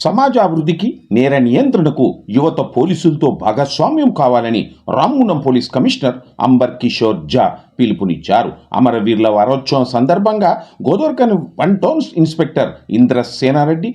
సమాజ అభివృద్ధికి నేర నియంత్రణకు యువత పోలీసులతో భాగస్వామ్యం కావాలని రామ్మునం పోలీస్ కమిషనర్ అంబర్ కిషోర్ జా పిలుపునిచ్చారు. అమరవీరుల వారోత్సవం సందర్భంగా Godavarikhani one town inspector Indra Sena Reddy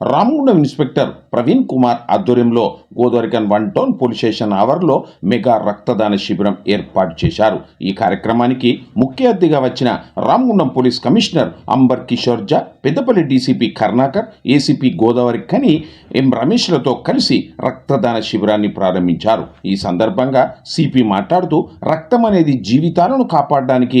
inspector Praveen Kumar ఆధ్వర్యంలో Godavarikhani one town police station అవర్లో మెగా రక్తదాన శిబిరం ఏర్పాటు చేశారు. ఈ కార్యక్రమానికి ముఖ్య అతిథిగా వచ్చిన Ramagundam police commissioner Amber Kishore Jha Peddapalli DCP Karunakar ACP Godavarikhani M రమేష్లతో కలిసి రక్తదాన శిబిరాన్ని ప్రారంభించారు. ఈ సందర్భంగా సిపి మాట్లాడుతూ రక్తం అనేది జీవితాలను కాపాడడానికి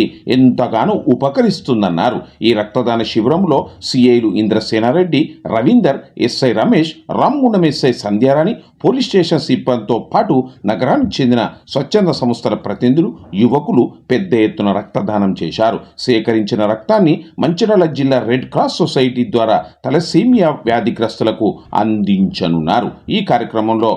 ఎంతగానో ఉపకరిస్తుందన్నారు. ఈ రక్తదాన శిబిరంలో సిఐలు Indrasena Reddy Ravinder SI Ramesh Ramagundam SI Sandhya Rani police station సిబ్బందితో పాటు నగరానికి చెందిన స్వచ్ఛంద సంస్థల ప్రతినిధులు యువకులు పెద్ద ఎత్తున రక్తదానం చేశారు. సేకరించిన రక్తాన్ని మంచిర్యాల జిల్లా రెడ్ క్రాస్ సొసైటీ ద్వారా తలసీమియా వ్యాధిగ్రస్తులకు అందించనున్నారు. ఈ కార్యక్రమంలో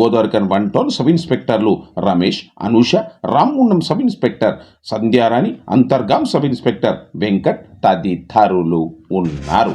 గోదావరికన్ వన్ టౌన్ సబ్ ఇన్స్పెక్టర్లు రమేష్ అనూష రామ్గుండం సబ్ ఇన్స్పెక్టర్ సంధ్య అని అంతర్గాం సబ్ ఇన్స్పెక్టర్ వెంకట్ తదితరులు ఉన్నారు.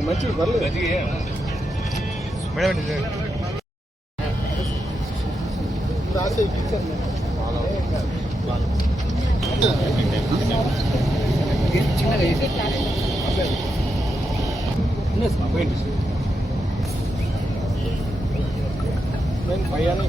మంచి చిన్నగా వేసి నేను భయాన్ని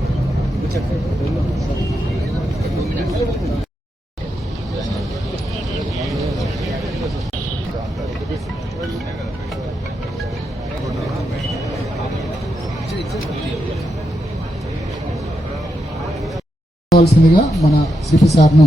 కావాల్సిందిగా మన సిపి సార్ను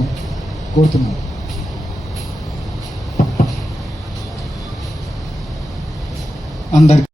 కోరుతున్నాం. అందరికి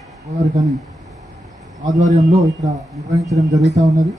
Godavarikhani ఆధ్వర్యంలో ఇక్కడ నిర్వహించడం జరుగుతూ ఉన్నది.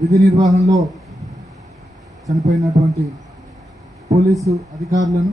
విధి నిర్వహణలో చనిపోయినటువంటి పోలీసు అధికారులను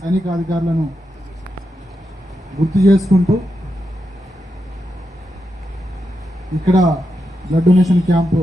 సైనిక అధికారులను గుర్తు చేసుకుంటూ ఇక్కడ బ్లడ్ డొనేషన్ క్యాంపు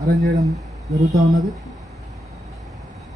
అరేంజ్ చేయడం జరుగుతూ ఉన్నది.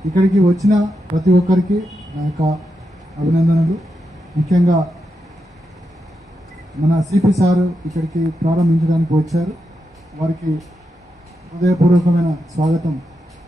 ఇక్కడికి వచ్చిన ప్రతి ఒక్కరికి నా యొక్క అభినందనలు. ముఖ్యంగా మన సిపి సార్ ఇక్కడికి ప్రారంభించడానికి వచ్చారు. వారికి హృదయపూర్వకమైన స్వాగతం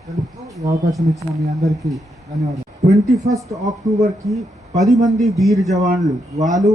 తెలుపుతూ ఈ అవకాశం ఇచ్చిన మీ అందరికీ ధన్యవాదాలు. ట్వంటీ ఫస్ట్ అక్టోబర్కి పది మంది వీర్ జవాన్లు వాళ్ళు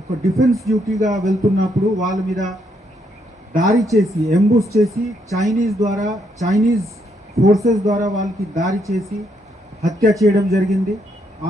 ఒక డిఫెన్స్ డ్యూటీగా వెళ్తున్నప్పుడు వాళ్ళ మీద దారి చేసి ఎంబూస్ చేసి చైనీస్ ద్వారా చైనీస్ ఫోర్సెస్ ద్వారా వాళ్ళకి దారి చేసి హత్య చేయడం జరిగింది.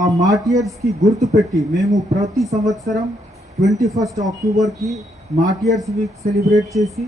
ఆ మార్టియర్స్కి గుర్తుపెట్టి మేము ప్రతి సంవత్సరం ట్వంటీ ఫస్ట్ అక్టోబర్కి మార్టియర్స్ వీక్ సెలబ్రేట్ చేసి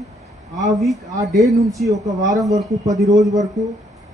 ఆ వీక్ ఆ డే నుంచి ఒక వారం వరకు పది రోజు వరకు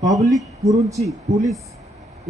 పబ్లిక్ గురించి పోలీస్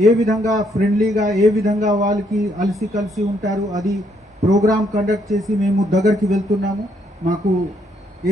ఏ విధంగా ఫ్రెండ్లీగా ఏ విధంగా వాళ్ళకి అలసి కలిసి ఉంటారు అది ప్రోగ్రామ్ కండక్ట్ చేసి మేము దగ్గరికి వెళ్తున్నాము. మాకు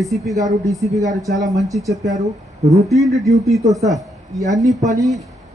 ఏసీపీ గారు డీసీపీ గారు చాలా మంచి చెప్పారు. రొటీన్ డ్యూటీతో సార్ ఈ అన్ని పని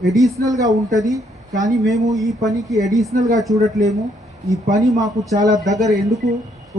అడిషనల్గా ఉంటుంది కానీ మేము ఈ పనికి అడిషనల్గా చూడట్లేము. ఈ పని మాకు చాలా దగ్గర. ఎందుకు?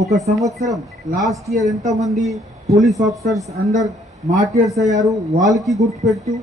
ఒక సంవత్సరం లాస్ట్ ఇయర్ ఎంతమంది పోలీస్ ఆఫీసర్స్ అందరు మార్టియర్స్ అయ్యారు? వాళ్ళకి గుర్తుపెడుతూ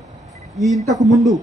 ఈ ఇంతకు ముందు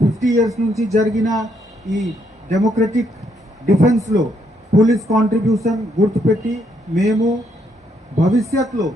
ఫిఫ్టీ ఇయర్స్ నుంచి జరిగిన ఈ డెమోక్రటిక్ డిఫెన్స్లో పోలీస్ కాంట్రిబ్యూషన్ గుర్తుపెట్టి మేము భవిష్యత్తులో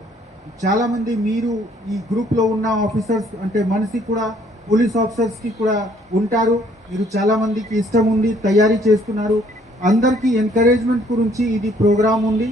చాలామంది మీరు ఈ గ్రూప్లో ఉన్న ఆఫీసర్స్ అంటే మనిషి కూడా పోలీస్ ఆఫీసర్స్కి కూడా ఉంటారు. మీరు చాలామందికి ఇష్టం ఉంది తయారీ చేస్తున్నారు. అందరికీ ఎంకరేజ్మెంట్ గురించి ఇది ప్రోగ్రాం ఉంది.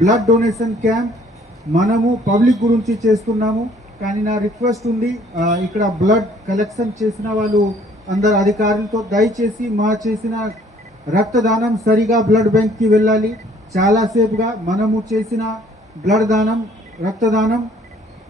బ్లడ్ డొనేషన్ క్యాంప్ మనము పబ్లిక్ గురించి చేస్తున్నాము. కానీ నా రిక్వెస్ట్ ఉంది ఇక్కడ బ్లడ్ కలెక్షన్ చేసిన వాళ్ళు అందరు అధికారులతో దయచేసి మా చేసిన రక్తదానం సరిగా బ్లడ్ బ్యాంక్కి వెళ్ళాలి. చాలాసేపుగా మనము చేసిన బ్లడ్ దానం రక్తదానం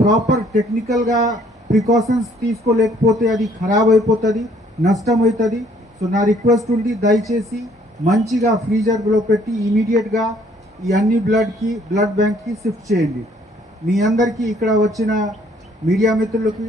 ప్రాపర్ టెక్నికల్గా ప్రికాషన్స్ తీసుకోలేకపోతే అది ఖరాబ్ అయిపోతుంది నష్టం అవుతుంది సో నా రిక్వెస్ట్ ఉంది దయచేసి మంచిగా ఫ్రీజర్లో పెట్టి ఇమీడియట్గా ఈ అన్ని బ్లడ్కి బ్లడ్ బ్యాంక్కి షిఫ్ట్ చేయండి. మీ అందరికీ ఇక్కడ వచ్చిన మీడియా మిత్రులకి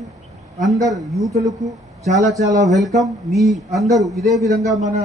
అందరు యూతులకు చాలా చాలా వెల్కమ్ మీ అందరూ ఇదే విధంగా మన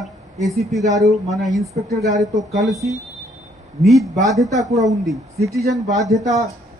ఏసీపీ గారు మన ఇన్స్పెక్టర్ గారితో కలిసి మీ బాధ్యత కూడా ఉంది. సిటిజన్ బాధ్యత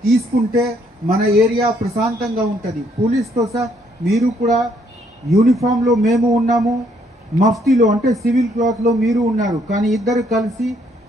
తీసుకుంటే మన ఏరియా ప్రశాంతంగా ఉంటుంది. పోలీస్తో సహా మీరు కూడా యూనిఫామ్లో మేము ఉన్నాము. మఫ్తీలో అంటే సివిల్ క్లాత్లో మీరు ఉన్నారు. కానీ ఇద్దరు కలిసి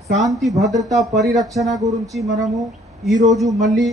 శాంతి భద్రత పరిరక్షణ గురించి మనము ఈరోజు మళ్ళీ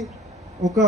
ఒక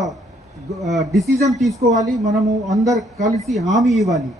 డిసిజన్ తీసుకోవాలి. మనము అందరు కలిసి హామీ ఇవ్వాలి.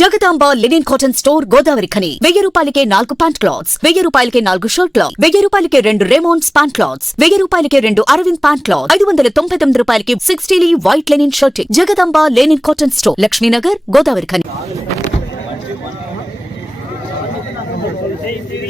Jagadamba linen cotton store Godavarikhani. వెయ్యి రూపాయలకే నాలుగు ప్యాంట్ క్లాత్స్ వెయ్యి రూపాయలకే నాలుగు షర్ట్ క్లాత్ వెయ్యి రూపాయలకే రెండు రేమోన్స్ ప్యాంట్ క్లాత్స్ వెయ్యి రూపాయలకే రెండు అరవింద్ ప్యాంట్ క్లాత్ ఐదు వందల తొంభై తొమ్మిది రూపాయలకి sixty white linen shirt. Jagadamba linen cotton store Lakshminagar Godavarikhani.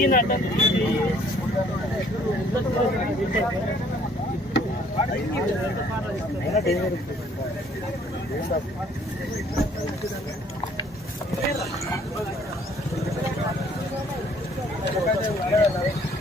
జరిగిందంటే Thank you.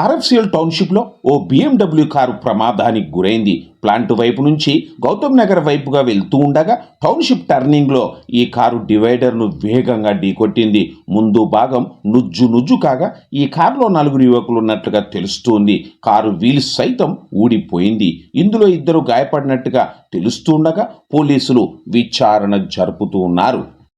ఆర్ఎఫ్సిఎల్ టౌన్షిప్లో ఓ బీఎండబ్ల్యూ కారు ప్రమాదానికి గురైంది. ప్లాంట్ వైపు నుంచి గౌతమ్ నగర్ వైపుగా వెళ్తూ ఉండగా టౌన్షిప్ టర్నింగ్లో ఈ కారు డివైడర్ను వేగంగా ఢీకొట్టింది. ముందు భాగం నుజ్జు నుజ్జు కాగా ఈ కారులో నలుగురు యువకులు ఉన్నట్లుగా తెలుస్తోంది. కారు వీల్స్ సైతం ఊడిపోయింది. ఇందులో ఇద్దరు గాయపడినట్టుగా తెలుస్తుండగా పోలీసులు విచారణ జరుపుతూ ఉన్నారు.